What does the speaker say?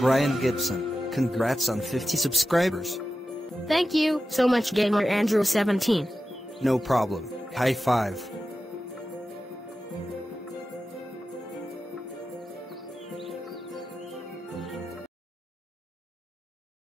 Brian Gibson, congrats on 50 subscribers. Thank you so much Gamer Andrew 17. No problem. High five.